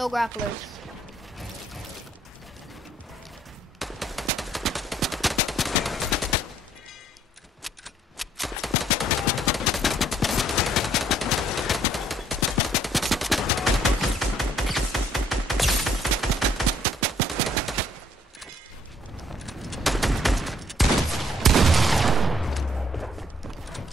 No grapplers.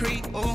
Foot creep,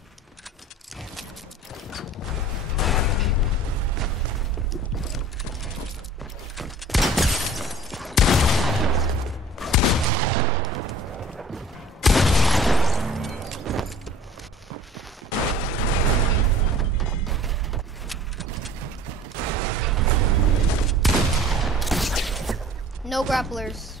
No grapplers.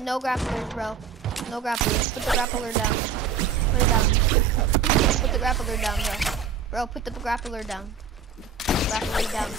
No grapplers, bro. No grapplers. Put the grappler down. Put it down. Put the grappler down, bro. Bro, put the grappler down. Grappler down.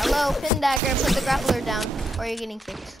Hello, pin dagger. Put the grappler down, or you're getting fixed.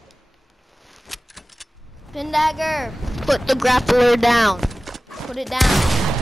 Pin dagger. Put the grappler down. Put it down.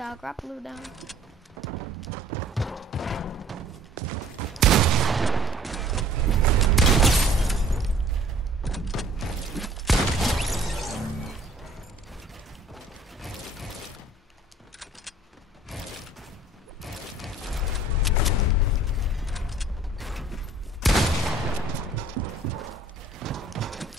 That grappler down.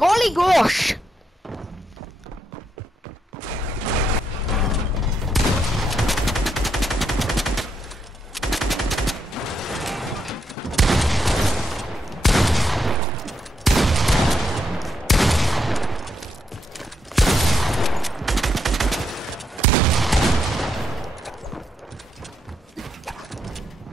Oh gosh!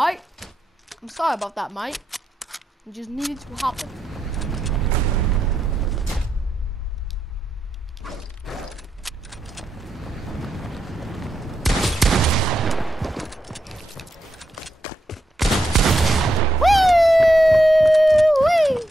Mike. I'm sorry about that, Mike. You just needed to hop in. Woo-wee!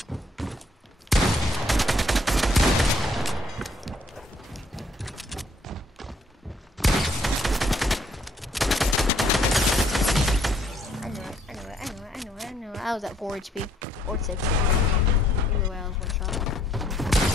I know it, I know it, I know it, I know it, I know it. I was at 4 HP. Or 6. Either way, I was one shot.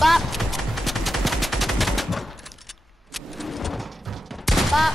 Bop! Bop!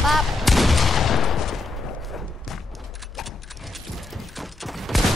Bop!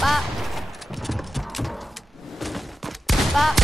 Bop! Bop!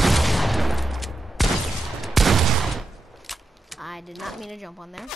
I did not mean to jump on there.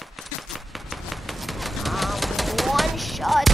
One shot.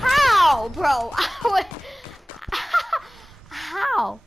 How, bro? How?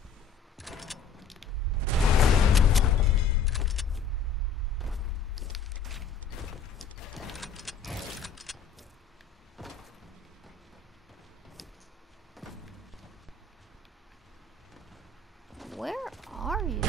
Where are you?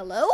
Hello?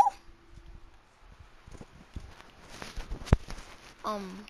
Um.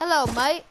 Hello, mate.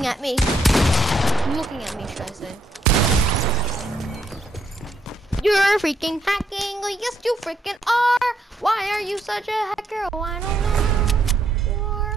Aiming at me. Looking at me, should I say. You're freaking hacking. Oh, yes, you freaking are. Why are you such a hacker? Oh, I don't know. You are.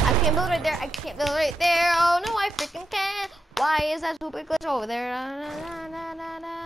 I can't build right there. I can't build right there. Oh no, I freaking can. Why is that super glitch over there? Da, da, da.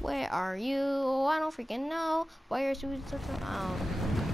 Where are you? I don't freaking know. Why are you such a... Oh.